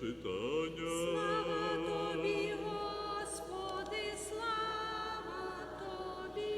читання. Слава тобі, Господи, слава тобі.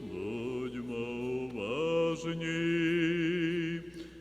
Будьмо уважні.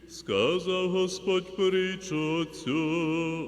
Сказав Господь притчу цю,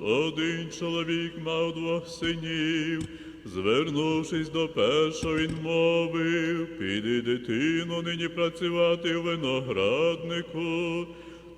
один чоловік мав двох синів. Звернувшись до першого, він мовив, піди дитину нині працювати в винограднику.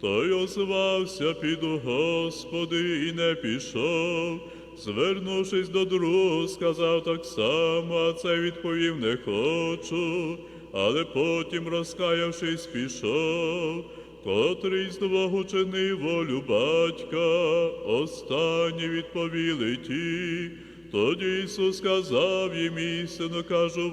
Той озвався, піду, Господи, і не пішов. Звернувшись до другого, сказав так само, а цей відповів не хочу, але потім, розкаявшись, пішов. Котрий з двох учинив волю батька, останні відповіли ті. Тоді Ісус сказав їм істину, кажу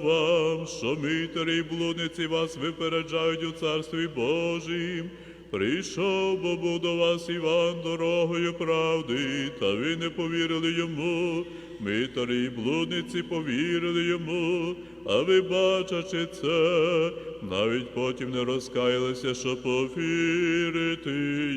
вам, що митарі й блудниці вас випереджають у Царстві Божім. Прийшов, бо до вас Іван дорогою правди, та ви не повірили йому. Митарі й блудниці повірили йому, а ви, бачачи це, навіть потім не розкаялися, що повірити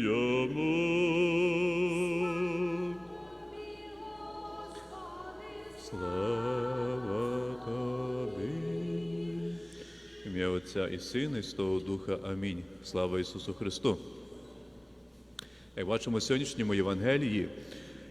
йому. Слава Ім'я Отця і Сина, і Святого Духа. Амінь. Слава Ісусу Христу. Як бачимо в сьогоднішньому Євангелії,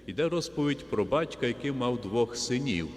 йде розповідь про батька, який мав двох синів.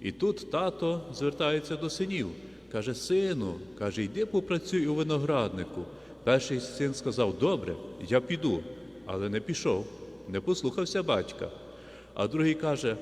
І тут тато звертається до синів. Каже, сину, каже, йди попрацюй у винограднику. Перший син сказав, добре, я піду, але не пішов, не послухався батька. А другий каже,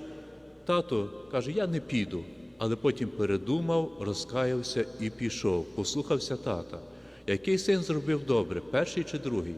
тато, каже, я не піду, але потім передумав, розкаявся і пішов, послухався тата. Який син зробив добре, перший чи другий?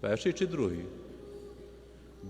Перший чи другий?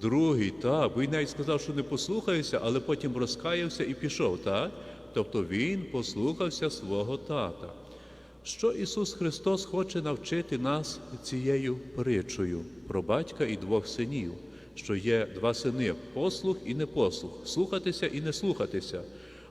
Другий, так, бо він навіть сказав, що не послухається, але потім розкаявся і пішов, так? Тобто він послухався свого тата. Що Ісус Христос хоче навчити нас цією притчою про батька і двох синів, що є два сини послух і непослух, слухатися і не слухатися.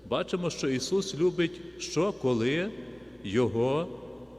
Бачимо, що Ісус любить, що коли Його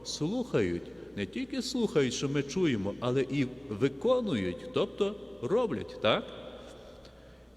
слухають. Не тільки слухають, що ми чуємо, але і виконують, тобто роблять, так?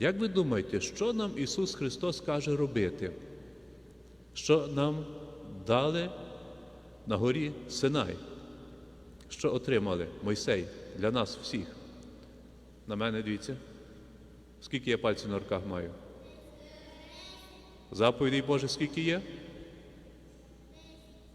Як ви думаєте, що нам Ісус Христос каже робити? Що нам дали на горі Синай? Що отримали Мойсей для нас всіх? На мене дивіться. Скільки я пальців на руках маю? Заповідей Боже, скільки є?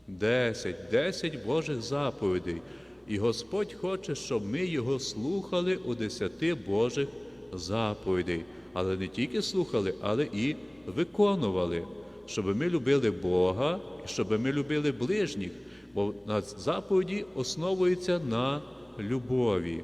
Десять, десять Божих заповідей. І Господь хоче, щоб ми його слухали у десяти Божих заповідей. Але не тільки слухали, але і виконували, щоб ми любили Бога і щоб ми любили ближніх, бо на заповіді основується на любові.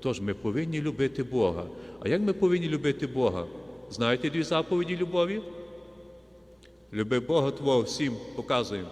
Отож, ми повинні любити Бога. А як ми повинні любити Бога? Знаєте дві заповіді любові? Люби Бога Твого всім показуємо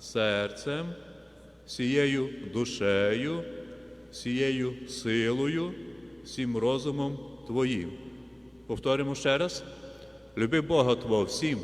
серцем, всією душею, всією силою, всім розумом Твоїм. Повторимо ще раз. Люби Бога Твого всім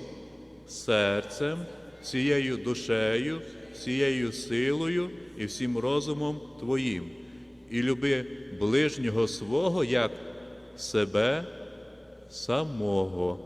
серцем, всією душею, всією силою і всім розумом Твоїм. І люби ближнього свого як себе самого.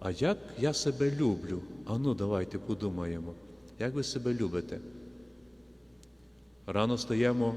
А як я себе люблю? Ану, давайте подумаємо. Як ви себе любите? Рано стаємо,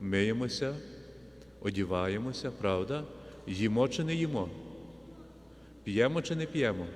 миємося, одіваємося, правда? Їмо чи не їмо? П'ємо чи не п'ємо?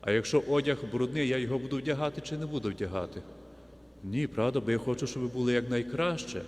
А якщо одяг брудний, я його буду вдягати чи не буду вдягати? Ні, правда, бо я хочу, щоб ви були якнайкраще.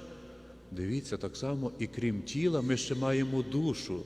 Дивіться, так само і крім тіла, ми ще маємо душу.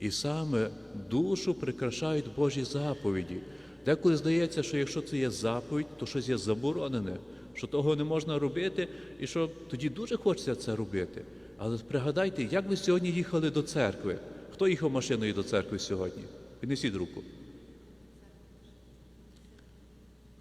І саме душу прикрашають Божі заповіді. Деколи здається, що якщо це є заповідь, то щось є заборонене, що того не можна робити, і що тоді дуже хочеться це робити. Але пригадайте, як ви сьогодні їхали до церкви? Хто їхав машиною до церкви сьогодні? Піднесіть руку.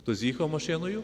Хто з'їхав машиною?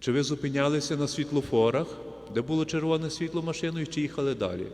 Чи ви зупинялися на світлофорах, де було червоне світло машиною, чи їхали далі?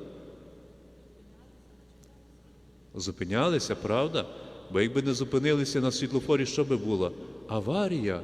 Зупинялися, правда? Бо якби не зупинилися на світлофорі, що би було? Аварія.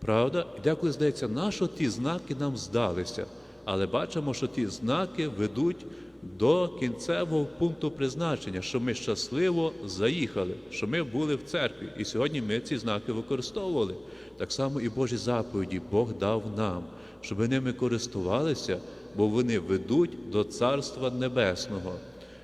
Правда? І деколи здається, на що ті знаки нам здалися? Але бачимо, що ті знаки ведуть до кінцевого пункту призначення, що ми щасливо заїхали, що ми були в церкві, і сьогодні ми ці знаки використовували. Так само і Божі заповіді Бог дав нам, щоб ними користувалися, бо вони ведуть до Царства Небесного.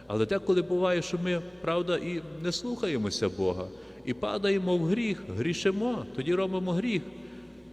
Але деколи буває, що ми, правда, і не слухаємося Бога, і падаємо в гріх, грішимо, тоді робимо гріх.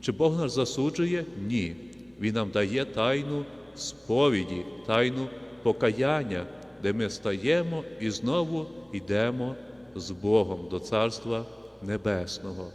Чи Бог нас засуджує? Ні. Він нам дає тайну сповіді, тайну покаяння, де ми стаємо і знову йдемо з Богом до Царства Небесного.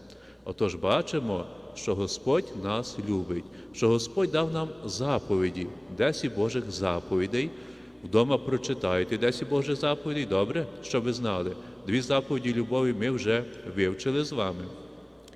Отож бачимо, що Господь нас любить, що Господь дав нам заповіді, десять Божих заповідей. Вдома прочитайте десять Божих заповідей, добре, щоб ви знали. Дві заповіді любові ми вже вивчили з вами.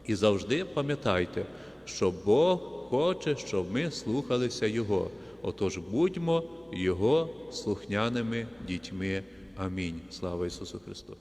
І завжди пам'ятайте, що Бог хоче, щоб ми слухалися Його. Отож будьмо Його слухняними дітьми. Амінь. Слава Ісусу Христу!